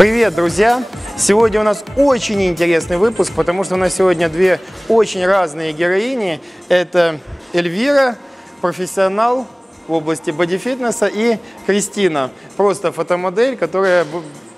Привет, друзья! Сегодня у нас очень интересный выпуск, потому что у нас сегодня две очень разные героини. Это Эльвира, профессионал в области бодифитнеса, и Кристина, просто фотомодель, которая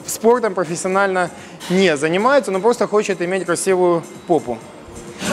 спортом профессионально не занимается, но просто хочет иметь красивую попу.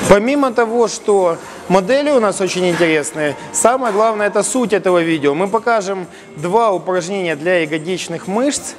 Помимо того, что модели у нас очень интересные, самое главное это суть этого видео. Мы покажем два упражнения для ягодичных мышц,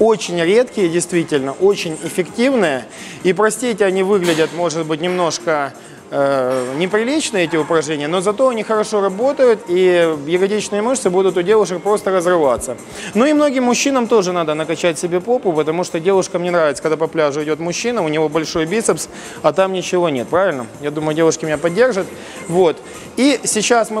очень редкие, действительно, очень эффективные. И простите, они выглядят, может быть, немножко э, неприличные эти упражнения, но зато они хорошо работают, и ягодичные мышцы будут у девушек просто разрываться. Ну и многим мужчинам тоже надо накачать себе попу, потому что девушкам не нравится, когда по пляжу идет мужчина, у него большой бицепс, а там ничего нет, правильно? Я думаю, девушки меня поддержат. Вот. И сейчас мы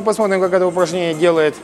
посмотрим, как это упражнение делает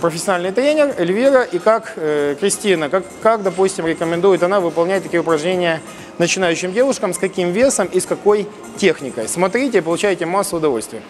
профессиональный тренер Эльвира и как э, Кристина, как, как, допустим, рекомендует она выполнять такие упражнения начинающим девушкам, с каким весом и с какой техникой. Смотрите и получайте массу удовольствия.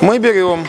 Мы берем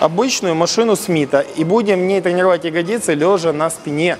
обычную машину Смита и будем в ней тренировать ягодицы лежа на спине.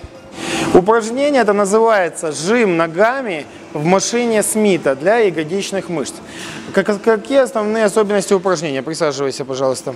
Упражнение это называется жим ногами в машине Смита для ягодичных мышц. Как, какие основные особенности упражнения? Присаживайся, пожалуйста,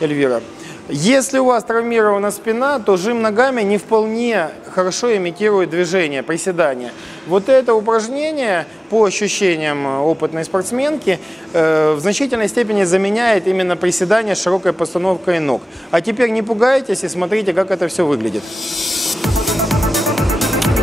Эльвира. Если у вас травмирована спина, то жим ногами не вполне хорошо имитирует движение, приседания. Вот это упражнение, по ощущениям опытной спортсменки, э, в значительной степени заменяет именно приседание с широкой постановкой ног. А теперь не пугайтесь и смотрите, как это все выглядит.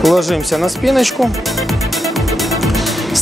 Ложимся на спиночку.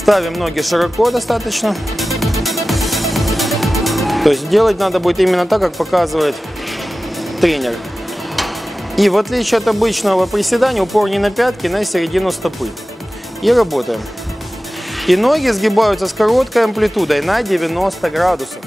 Ставим ноги широко достаточно. То есть делать надо будет именно так, как показывает тренер. И в отличие от обычного приседания, упор не на пятки, на середину стопы. И работаем. И ноги сгибаются с короткой амплитудой на 90 градусов.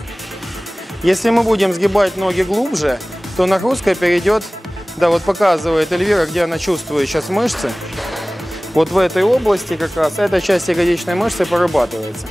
Если мы будем сгибать ноги глубже, то нагрузка перейдет, да вот показывает Эльвира, где она чувствует сейчас мышцы. Вот в этой области как раз эта часть ягодичной мышцы порабатывается.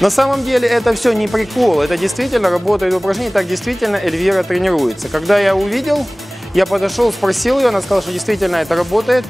На самом деле это все не прикол, это действительно работает упражнение, так действительно Эльвира тренируется. Когда я увидел, я подошел, спросил ее, она сказала, что действительно это работает.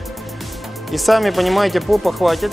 И сами понимаете, попа хватит,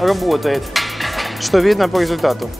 работает, что видно по результату.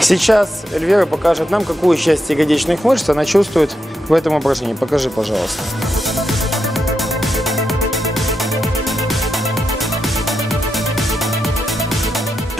Сейчас Эльвира покажет нам, какую часть ягодичных мышц она чувствует в этом упражнении. Покажи, пожалуйста.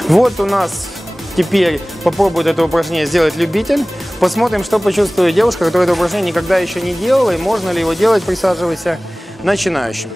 Вот у нас теперь попробует это упражнение сделать любитель. Посмотрим, что почувствует девушка, которая это упражнение никогда еще не делала, и можно ли его делать, присаживайся, начинающим.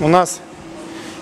У нас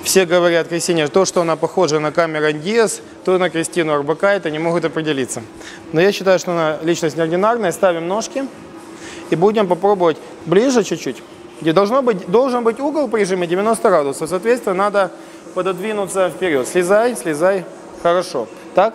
все говорят Кристине, то, что она похожа на Камерон Диас, то на Кристину это не могут определиться. Но я считаю, что она личность неординарная. Ставим ножки и будем попробовать ближе чуть-чуть, где должно быть, должен быть угол при жиме 90 градусов. Соответственно, надо пододвинуться вперед. Слезай, слезай. Хорошо. Так?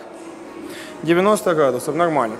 90 градусов. Нормально.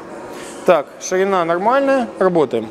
Так, ширина нормальная. Работаем.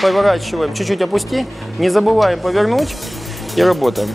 Поворачиваем. Чуть-чуть опусти. Не забываем повернуть. И работаем.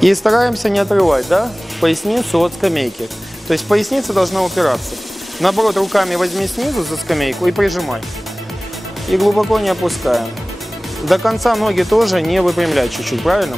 И стараемся не отрывать, да, поясницу от скамейки. То есть поясница должна упираться. Наоборот, руками возьми снизу за скамейку и прижимай. И глубоко не опускаем. До конца ноги тоже не выпрямлять чуть-чуть, правильно?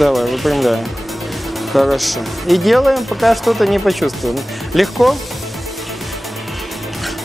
Давай, выпрямляем. Хорошо. И делаем, пока что-то не почувствуем. Легко?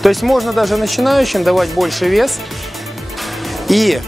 То есть можно даже начинающим давать больше вес. И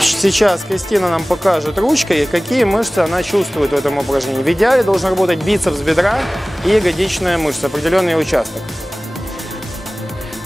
сейчас Кристина нам покажет ручкой, какие мышцы она чувствует в этом упражнении. В идеале должен работать бицепс бедра и ягодичная мышца, определенный участок.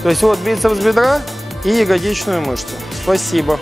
То есть вот бицепс бедра и ягодичную мышцу. Спасибо.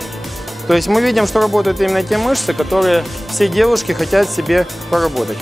То есть мы видим, что работают именно те мышцы, которые все девушки хотят себе поработать.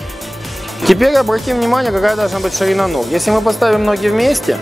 Теперь обратим внимание, какая должна быть ширина ног. Если мы поставим ноги вместе,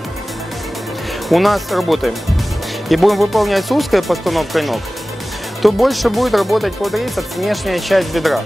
у нас работаем, и будем выполнять с узкой постановкой ног, то больше будет работать квадрицепс, внешняя часть бедра.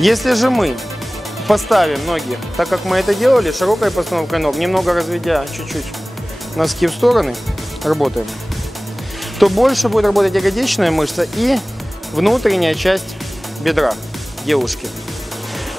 Если же мы поставим ноги, так как мы это делали, широкой постановкой ног, немного разведя чуть-чуть носки в стороны, работаем то больше будет работать ягодичная мышца и внутренняя часть бедра девушки.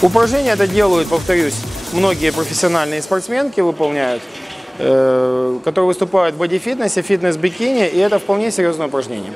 Упражнение это делают, повторюсь, многие профессиональные спортсменки выполняют. э, которые выступают в бодифитнесе, фитнес-бикини, и это вполне серьезное упражнение.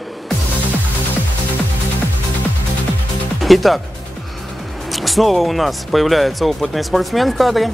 Итак, снова у нас появляется опытный спортсмен в кадре.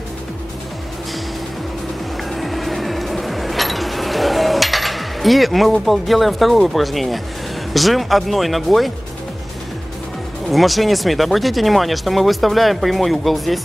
И мы делаем второе упражнение. Жим одной ногой в машине Смит. Обратите внимание, что мы выставляем прямой угол здесь.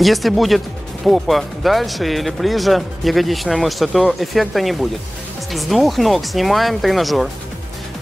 Если будет попа дальше или ближе, ягодичная мышца, то эффекта не будет. С двух ног снимаем тренажер,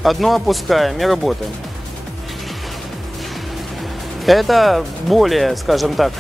одно опускаем и работаем. Это более, скажем так,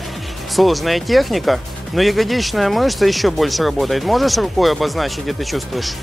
сложная техника, но ягодичная мышца еще больше работает. Можешь рукой обозначить, где ты чувствуешь?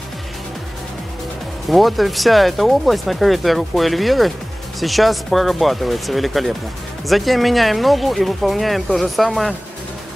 Вот вся эта область, накрытая рукой Эльвиры, сейчас прорабатывается великолепно. Затем меняем ногу и выполняем то же самое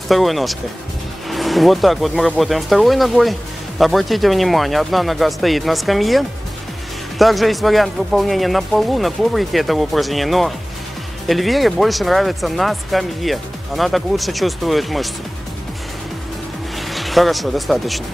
второй ножкой. Вот так вот мы работаем второй ногой. Обратите внимание, одна нога стоит на скамье. Также есть вариант выполнения на полу, на коврике этого упражнения, но Эльвире больше нравится на скамье. Она так лучше чувствует мышцы. Хорошо, достаточно.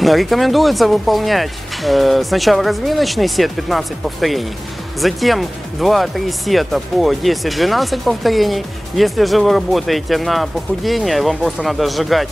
Рекомендуется выполнять э, сначала разминочный сет 15 повторений, затем 2-3 сета по 10-12 повторений. Если же вы работаете на похудение, вам просто надо сжигать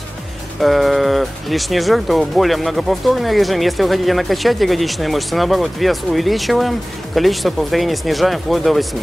э, лишний жир, то более многоповторный режим. Если вы хотите накачать ягодичные мышцы, наоборот, вес увеличиваем, количество повторений снижаем вплоть до 8.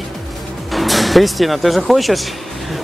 Кристина, ты же хочешь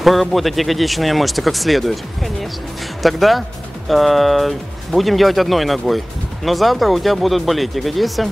поработать ягодичные мышцы как следует? Конечно. Тогда э, будем делать одной ногой. Но завтра у тебя будут болеть ягодицы.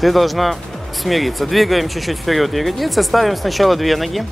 Ты должна смириться. Двигаем чуть-чуть вперед ягодицы. Ставим сначала две ноги.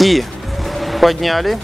И подняли,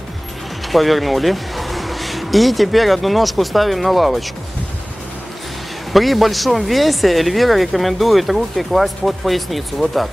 повернули. И теперь одну ножку ставим на лавочку. При большом весе Эльвира рекомендует руки класть под поясницу. Вот так.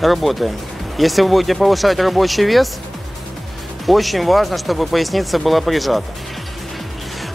Работаем. Если вы будете повышать рабочий вес, очень важно, чтобы поясница была прижата.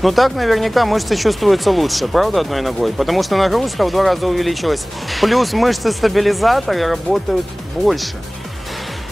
Но так наверняка мышцы чувствуются лучше, правда, одной ногой? Потому что нагрузка в два раза увеличилась. Плюс мышцы стабилизаторы работают больше.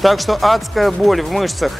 Так что адская боль в мышцах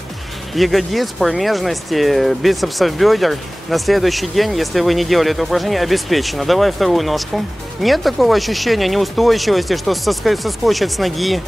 ягодиц, промежности, бицепсов бедер на следующий день, если вы не делали это упражнение, обеспечено. Давай вторую ножку. Нет такого ощущения неустойчивости, что соскочит с ноги,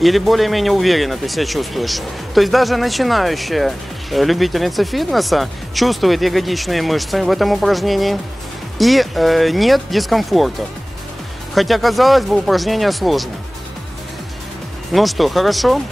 или более-менее уверенно ты себя чувствуешь. То есть даже начинающая э, любительница фитнеса чувствует ягодичные мышцы в этом упражнении и э, нет дискомфорта. Хотя, казалось бы, упражнение сложное. Ну что, хорошо?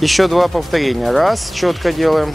Еще два повторения. Раз, четко делаем.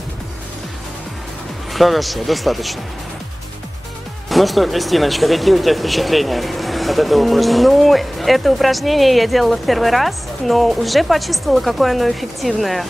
Хорошо, достаточно. Ну что, Кристиночка, какие у тебя впечатления от этого упражнения? Ну, это упражнение я делала в первый раз, но уже почувствовала, какое оно эффективное.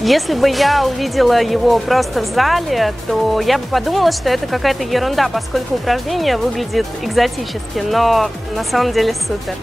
Если бы я увидела его просто в зале, то я бы подумала, что это какая-то ерунда, поскольку упражнение выглядит экзотически, но на самом деле супер.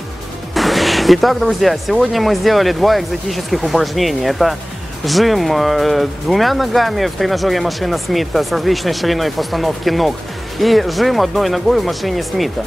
Итак, друзья, сегодня мы сделали два экзотических упражнения. Это жим э, двумя ногами в тренажере машина Смита с различной шириной постановки ног и жим одной ногой в машине Смита,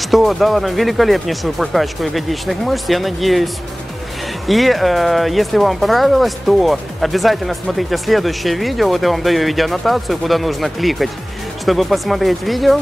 что дало нам великолепнейшую прокачку ягодичных мышц, я надеюсь. И э, если вам понравилось, то обязательно смотрите следующее видео. Вот я вам даю видеоаннотацию, куда нужно кликать, чтобы посмотреть видео.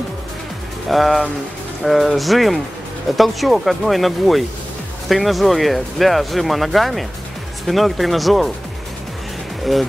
Э, э, жим, толчок одной ногой в тренажере для жима ногами, спиной к тренажеру,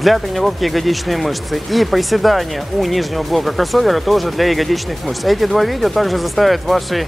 для тренировки ягодичной мышцы. И приседания у нижнего блока кроссовера тоже для ягодичных мышц. Эти два видео также заставят ваши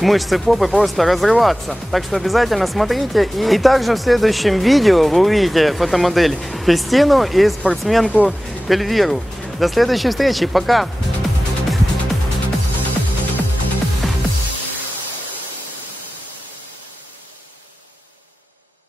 мышцы попы просто разрываться. Так что обязательно смотрите. И, и также в следующем видео вы увидите фотомодель Кристину и спортсменку Эльвиру. До следующей встречи. Пока!